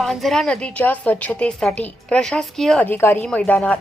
पांझरा नदीच्या स्वच्छतेसाठी प्रशासकीय अधिकारी मैदानात.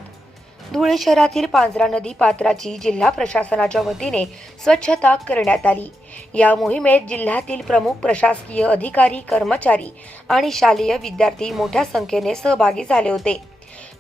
धुळे शहरातील पांझरा नदी पात्राची जिल्हा प्रशासनाच्या वतीने स्वच्छता करण्यात आली. या मोहिमेत जिल्ह्यातील प्रमुख प्रशासकीय अधिकारी कर्मचारी आणि शालेय विद्यार्थी मोठ्या संख्येने सहभागी झाले होते.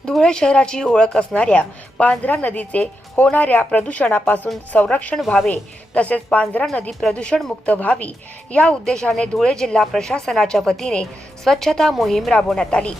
धुळे शहराची ओळख असणाऱ्या पांझरा नदीचे होणाऱ्या प्रदूषणापासून संरक्षण व्हावे तसेच पांझरा नदी प्रदूषणमुक्त व्हावी या उद्देशाने धुळे जिल्हा प्रशासनाच्या वतीने स्वच्छता मोहीम राबवण्यात आली.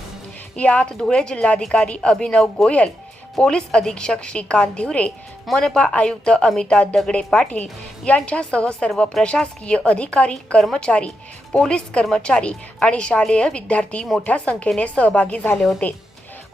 यात धुळे जिल्हाधिकारी अभिनव गोयल पोलीस अधीक्षक श्रीकांत धिवरे मनपा आयुक्त अमिता दगडे पाटील यांच्यासह सर्व प्रशासकीय अधिकारी कर्मचारी पोलीस कर्मचारी आणि शालेय विद्यार्थी मोठ्या संख्येने सहभागी झाले होते.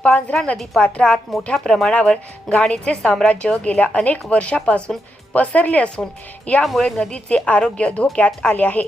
पांझरा नदी पात्रात मोठ्या प्रमाणावर घाणीचे साम्राज्य गेल्या अनेक वर्षापासून पसरले असून यामुळे नदीचे आरोग्य धोक्यात आले आहे.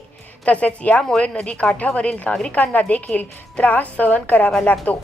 तसेच यामुळे नदी काठावरील नागरिकांना देखील त्रास सहन करावा लागतो.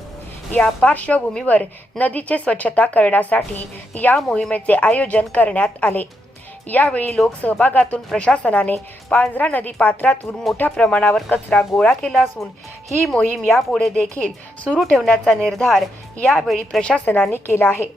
या पार्श्वभूमीवर नदीचे स्वच्छता करण्यासाठी या मोहिमेचे आयोजन करण्यात आले. यावेळी लोकसहभागातून प्रशासनाने पांझरा नदी पात्रातून मोठ्या प्रमाणावर कचरा गोळा केला असून ही मोहीम यापुढे देखील सुरू ठेवण्याचा निर्धार यावेळी प्रशासनाने केला आहे.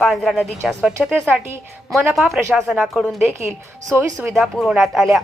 पांझरा नदीच्या स्वच्छतेसाठी मनपा प्रशासनाकडून देखील सोयी सुविधा पुरवण्यात आल्या.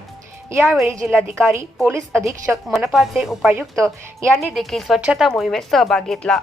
यावेळी जिल्हाधिकारी पोलीस अधीक्षक मनपाचे उपायुक्त यांनी देखील स्वच्छता मोहिमेत सहभाग घेतला.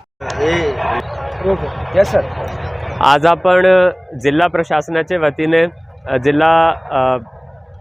आज आपण जिल्हा प्रशासनाच्या वतीने जिल्हा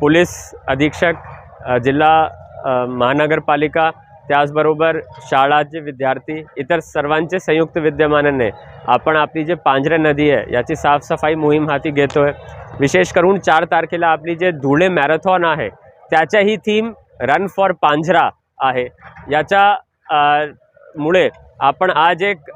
पोलीस अधीक्षक जिल्हा महानगरपालिका त्याचबरोबर शाळाचे विद्यार्थी इतर सर्वांचे संयुक्त विद्यमानाने आपण आपली जे पांजरे नदी आहे याची साफसफाई मोहीम हाती घेतो आहे विशेष करून चार तारखेला आपली जे धुळे मॅरेथॉन आहे त्याच्याही थीम रन फॉर पांझरा आहे. याच्या मुळे आपण आज एक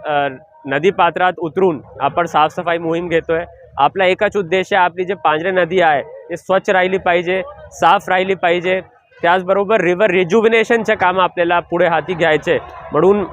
नदीपात्रात उतरून आपण साफसफाई मोहीम घेतो आहे आपला एकच उद्देश आहे आपली जे पांजरे नदी आहे ते स्वच्छ राहिली पाहिजे साफ राहिली पाहिजे. त्याचबरोबर रिव्हर रिज्युबिनेशनचे काम आपल्याला पुढे हाती घ्यायचे. म्हणून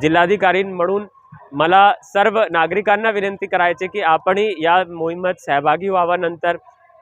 जिल्हाधिकारी म्हणून मला सर्व नागरिकांना विनंती करायची की आपणही या मोहिमेत सहभागी व्हावानंतर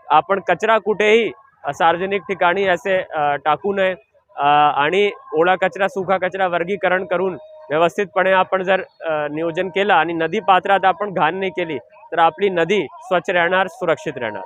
आपण कचरा कुठेही सार्वजनिक ठिकाणी असे टाकू नये. आणि ओला कचरा सुका कचरा वर्गीकरण करून व्यवस्थितपणे आपण जर नियोजन केलं आणि नदी पात्रात आपण घाण नाही केली तर आपली नदी स्वच्छ राहणार सुरक्षित राहणार.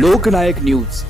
लोकनायक न्यूज.